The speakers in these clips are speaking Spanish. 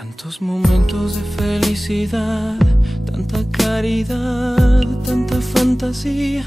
Tantos momentos de felicidad, tanta caridad, tanta fantasía.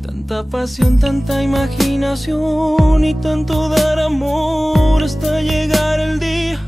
Tanta pasión, tanta imaginación y tanto dar amor hasta llegar el día.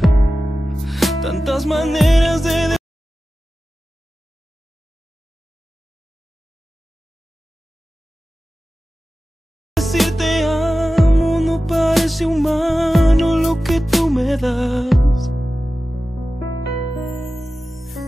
Tantas maneras humano lo que tú me das.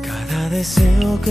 Cada deseo que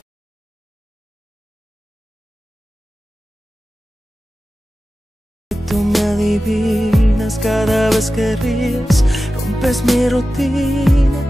Tú me adivinas cada vez que ríes, rompes mi rutina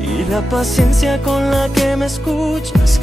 y la paciencia con la que me escuchas.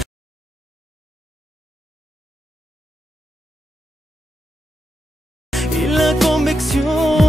Y la convicción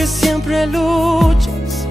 que siempre luchas.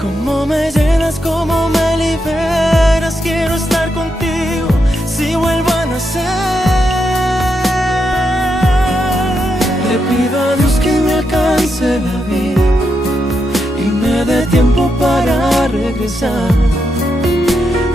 Cómo me llenas, cómo me liberas. Quiero estar contigo si vuelvo a nacer. Le pido a Dios que me alcance la vida y me dé tiempo para regresar.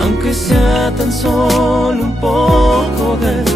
Aunque sea tan solo un poco de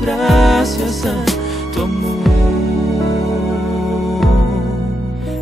gracias a tu amor.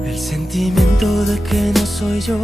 El sentimiento de que no soy yo,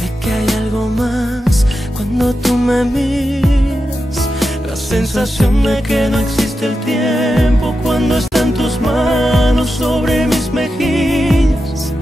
de que hay algo más cuando tú me miras. La sensación de que no existe el tiempo cuando están tus manos sobre mis mejillas.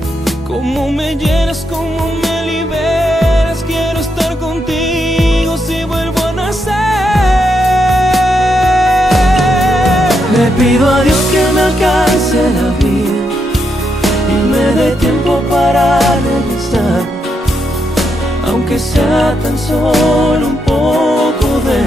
Cómo me llenas, cómo Le pido a Dios que me alcance la vida y me dé tiempo para regresar. Aunque sea tan solo un poco de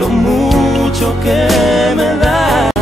lo mucho que me das.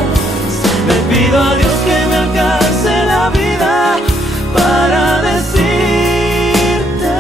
Le pido a Dios que me alcance la vida para decirte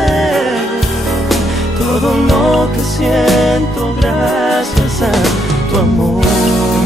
todo lo que siento gracias a tu amor.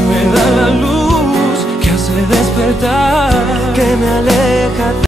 Me da la luz que me aleja